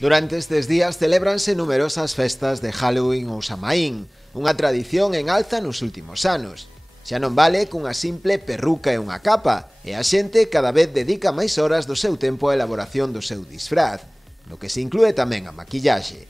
Durante estes días celebranse numerosas festas de Halloween ou Samaín, unha tradición en alza nos últimos anos. Xa non vale cunha simple perruca e unha capa, e a xente cada vez dedica máis horas do seu tempo á elaboración do seu disfraz, no que se inclúe tamén a maquillaxe.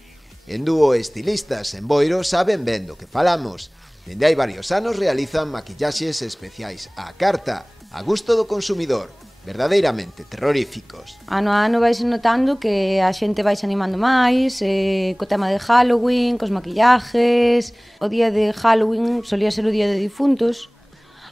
En dúo estilistas en Boiro saben ben do que falamos. Dende hai varios anos realizan maquillaxes especiais á carta, a gusto do consumidor, verdadeiramente terroríficos. Ano a ano vais notando que a xente vai animando máis, eh, co tema de Halloween, cos maquillajes, o día de Halloween solía ser o día de difuntos,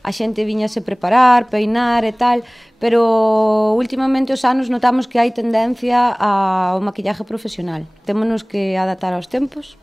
a xente viñase preparar, peinar e tal, pero últimamente os anos notamos que hai tendencia ao maquillaje profesional. Témonos que adaptar aos tempos,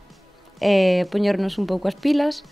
e poñernos un pouco as pilas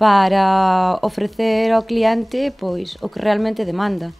para ofrecer ao cliente pois o que realmente demanda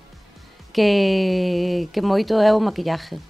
que, que moito é o maquillaje.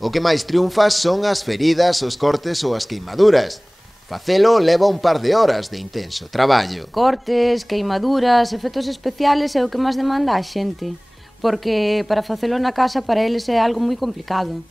O que máis triunfa son as feridas, os cortes ou as queimaduras. Facelo leva un par de horas de intenso traballo. Cortes, queimaduras, efectos especiales é o que máis demanda a xente, porque para facelo na casa para eles é algo moi complicado.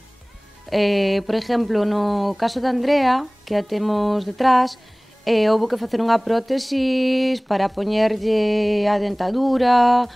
Eh, por exemplo, no caso de Andrea, que a temos detrás, eh, houve que facer unha prótesis para poñerlle a dentadura,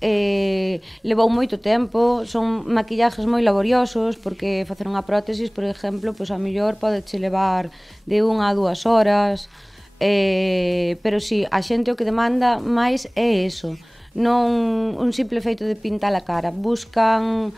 eh, levou moito tempo, son maquillajes moi laboriosos, porque facer unha prótesis, por exemplo, pois a mellor pode che levar de unha a dúas horas, eh, pero si, sí, a xente o que demanda máis é eso, non un simple feito de pintar a cara, buscan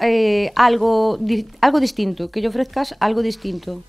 eh, algo, di, algo distinto, que lle ofrezcas algo distinto.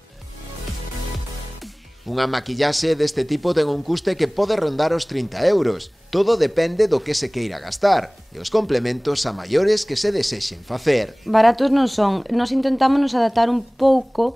Unha maquillaxe deste tipo ten un custe que pode rondar os 30 euros. Todo depende do que se queira gastar e os complementos a maiores que se desexen facer. Baratos non son. Nos intentámonos adaptar un pouco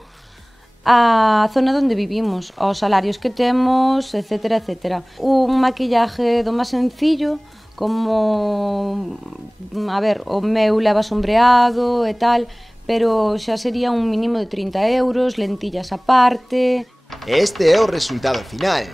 a zona onde vivimos, aos salarios que temos, etc. etc. Un maquillaxe do máis sencillo, como, a ver, o meu leva sombreado e tal, pero xa sería un mínimo de 30 euros, lentillas aparte... Este é o resultado final.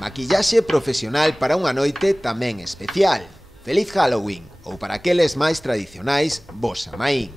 Maquillaxe profesional para unha noite tamén especial. Feliz Halloween, ou para aqueles máis tradicionais, Bosa Maín.